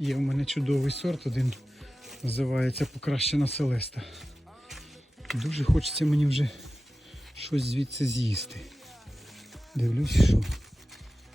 Є в мене чудовий сорт, один називається Покращена Селеста. Дуже хочеться мені вже щось звідси з'їсти. Дивлюсь, що,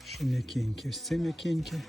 що м'якеньке. Ось це м'якеньке.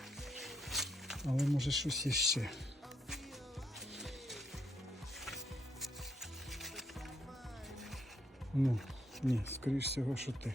Але може щось є ще. Ну, ні, скоріш всього, що ти.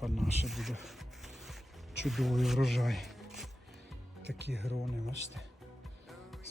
Панаша буде. Чудовий врожай. Такі грони, бачите.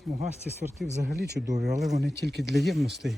Смугасті сорти взагалі чудові, але вони тільки для ємностей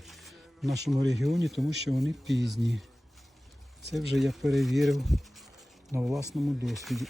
в нашому регіоні, тому що вони пізні. Це вже я перевірив на власному досвіді.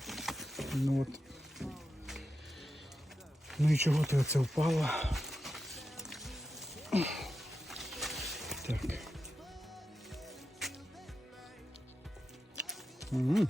Ну от. Ну і чого ти оце впало? Так. Угу.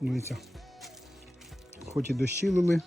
Дивіться. Хоч і дощилили,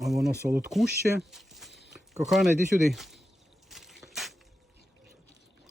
а воно солодкуще. Кохана, йди сюди.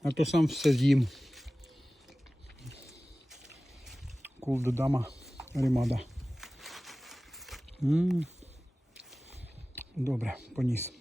А то сам все з'їм. Кул додама ремада. М. Добре, поніс.